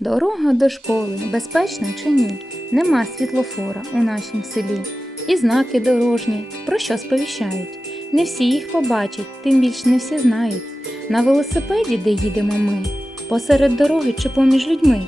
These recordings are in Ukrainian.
Дорога до школи безпечна чи ні? Нема світлофора у нашім селі. І знаки дорожні про що сповіщають. Не всі їх побачать, тим більш не всі знають. На велосипеді, де їдемо ми, посеред дороги чи поміж людьми.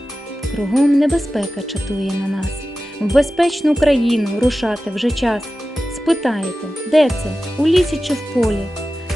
Кругом небезпека чатує на нас. В безпечну країну рушати вже час. Спитаєте, де це? У лісі чи в полі?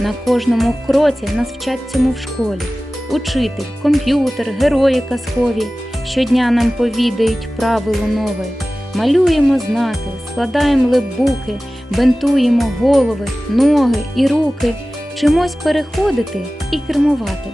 На кожному кроці нас вчать цьому в школі. Учитель, комп'ютер, герої казкові щодня нам повідають правило нове. Малюємо знаки, складаємо лебуки, бентуємо голови, ноги і руки, вчимось переходити і кермувати.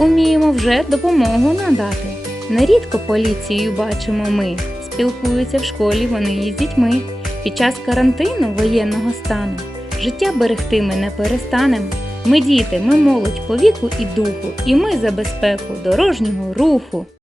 Уміємо вже допомогу надати. Нерідко поліцію бачимо ми. Спілкуються в школі вони із дітьми. Під час карантину воєнного стану життя берегти ми не перестанем. Ми діти, ми молодь по віку і духу, і ми за безпеку дорожнього руху.